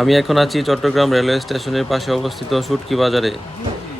আমি এখন আছি চট্টগ্রাম রেলওয়ে স্টেশনের পাশে অবস্থিত শুটকি বাজারে।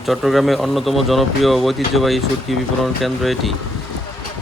চট্টগ্রামের অন্যতম জনপ্রিয় ঐতিহ্যবাহী শুটকি বিপণন কেন্দ্র এটি।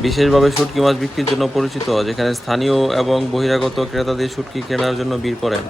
বিশেষভাবে শুটকি মাছ বিক্রির জন্য পরিচিত, যেখানে স্থানীয় এবং বহিরাগত ক্রেতাদের শুটকি কেনার জন্য ভিড় করেন।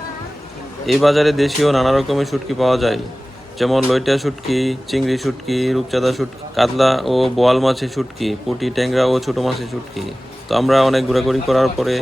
এই বাজারে দেশীয় নানা রকমের শুটকি পাওয়া যায়, যেমন লইটা শুটকি চিংড়ি শুটকি রূপচাঁদা শুটকি কাতলা ও বোয়াল মাছের শুটকি পুঁটি, ট্যাংরা ও ছোটো মাছের শুটকি তো আমরা অনেক ঘোরাঘুরি করার পরে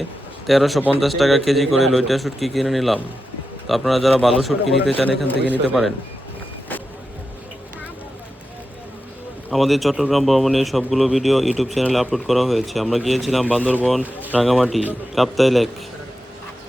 তেরোশো পঞ্চাশ টাকা কেজি করে লইটা শুটকি কিনে নিলাম। তো আপনারা যারা ভালো শুটকি নিতে চান এখান থেকে নিতে পারেন। আমাদের চট্টগ্রাম ভ্রমণের সবগুলো ভিডিও ইউটিউব চ্যানেলে আপলোড করা হয়েছে। আমরা গিয়েছিলাম বান্দরবন, রাঙামাটি, কাপ্তাই লেক।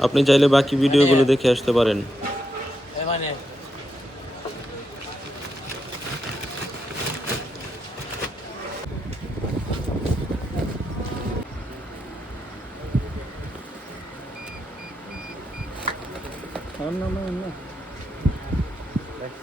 আপনি চাইলে বাকি ভিডিওগুলো দেখে আসতে পারেন।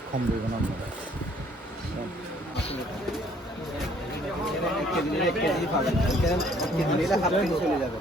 কম দেবে না এক কেজি এক কেজি পাবেন এক কেজি নিলে হাফ কেজি চলে যাবে